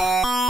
Música